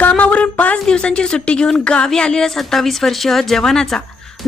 कामावरून पाच दिवसांची सुट्टी घेऊन गावी आलेल्या सत्तावीस वर्षीय जवानाचा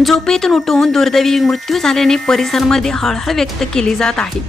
झोपेतून उठून दुर्दैवी मृत्यू झाल्याने परिसरामध्ये हळहळ व्यक्त केली जात आहे.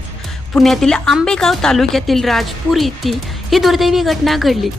पुण्यातील आंबेगाव तालुक्यातील राजपूर येथे ही दुर्दैवी घटना घडली.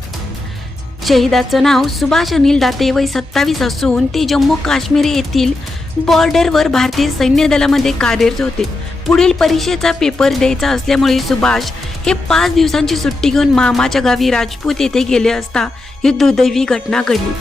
शहीदाचं नाव सुभाष अनिल दाते वय सत्तावीस असून ते जम्मू काश्मीर येथील बॉर्डरवर भारतीय सैन्य दलामध्ये कार्यरत होते. पुढील परीक्षेचा पेपर द्यायचा असल्यामुळे सुभाष हे पाच दिवसांची सुट्टी घेऊन मामाच्या गावी राजपूत येथे गेले असता ही दुर्दैवी घटना घडली.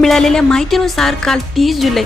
मिळालेल्या माहितीनुसार काल तीस जुलै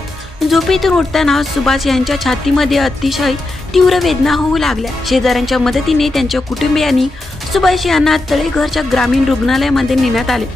झोपेतून उठताना सुभाष यांच्या छातीमध्ये अतिशय तीव्र वेदना होऊ लागल्या. शेजाऱ्यांच्या मदतीने त्यांच्या कुटुंबियांनी सुभाष यांना तळेघरच्या ग्रामीण रुग्णालयामध्ये नेण्यात आले.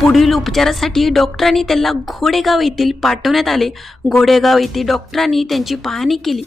पुढील उपचारासाठी डॉक्टरांनी त्यांना घोडेगाव येथील पाठवण्यात आले. घोडेगाव येथील डॉक्टरांनी त्यांची पाहणी केली.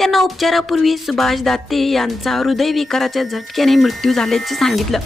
त्यांना उपचारापूर्वी सुभाष दाते यांचा हृदयविकाराच्या झटक्याने मृत्यू झाल्याचे सांगितलं.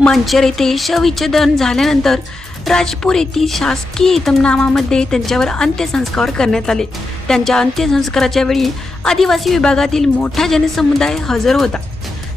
मंचर येथे शवविच्छेदन झाल्यानंतर राजपूर येथील शासकीय इतमनामामध्ये त्यांच्यावर अंत्यसंस्कार करण्यात आले. त्यांच्या अंत्यसंस्काराच्या वेळी आदिवासी विभागातील मोठा जनसमुदाय हजर होता.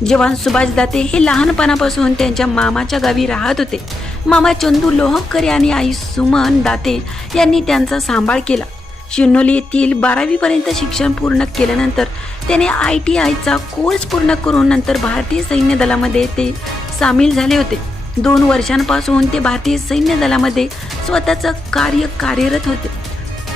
जवान सुभाष दाते हे लहानपणापासून त्यांच्या मामाच्या गावी राहत होते. मामा चंदू लोहकरे आणि आई सुमन दाते यांनी त्यांचा सांभाळ केला. शिन्नोली येथील बारावीपर्यंत शिक्षण पूर्ण केल्यानंतर त्याने आय टी आयचा कोर्स पूर्ण करून नंतर भारतीय सैन्य दलामध्ये ते सामील झाले होते. दोन वर्षांपासून ते भारतीय सैन्य दलामध्ये स्वतःचं कार्य कार्यरत होते.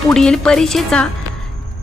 पुढील परीक्षेचा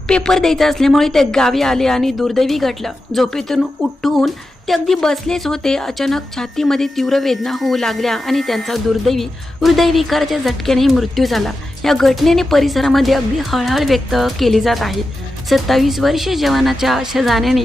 पेपर द्यायचा असल्यामुळे ते गावी आले आणि दुर्दैवी घटलं. झोपेतून उठून ते अगदी बसलेच होते. अचानक छातीमध्ये तीव्र वेदना होऊ लागल्या आणि त्यांचा दुर्दैवी हृदयविकाराच्या झटक्याने मृत्यू झाला. या घटनेने परिसरामध्ये अगदी हळहळ व्यक्त केली जात आहे. सत्तावीस वर्षीय जवानाच्या अशा जाण्याने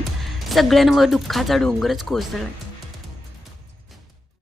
सगळ्यांवर दुःखाचा डोंगरच कोसळला